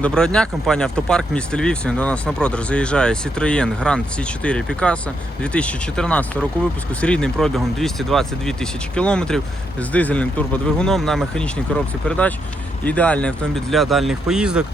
Доброго дня, компанія Автопарк місто Львів. Сьогодні до нас на продаж заїжджає Citroën Grand C4 Picasso 2014 року випуску з рідним пробігом 222 тисячі кілометрів з дизельним турбодвигуном на механічній коробці передач. Ідеальний автомобіль для дальніх поїздок.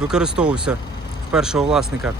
Використовувався в першого власника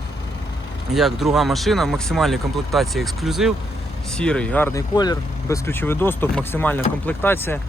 як друга машина, в максимальній комплектації ексклюзив, сірий, гарний колір, безключовий доступ, максимальна комплектація.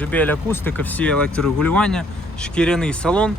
JBL акустика, всі електрорегулювання, шкіряний салон,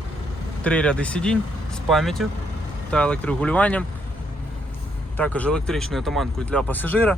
три ряди сидінь з пам'яттю та електрорегулюванням. Також електричною атаманкою для пасажира,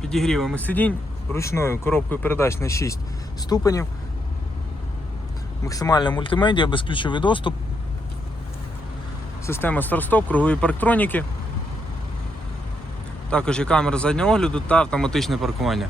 підігрівами сидінь, ручною коробкою передач на 6 ступенів, максимальна мультимедіа, безключовий доступ, система старт-стоп, кругові парктроніки. Також є камера заднього огляду та автоматичне паркування.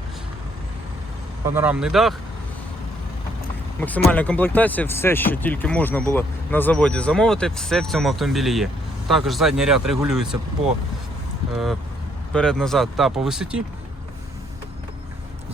Панорамний дах. Максимальна комплектація, все, що тільки можна було на заводі замовити, все в цьому автомобілі є. Також задній ряд регулюється по е, перед-назад та по висоті.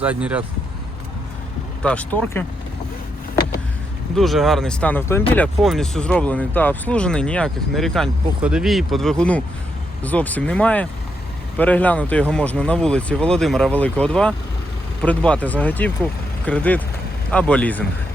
Задній ряд та шторки. Дуже гарний стан автомобіля, повністю зроблений та обслужений, ніяких нарікань по ходовій, по двигуну зовсім немає. Переглянути його можна на вулиці Володимира Великого 2, придбати за готівку, кредит або лізинг.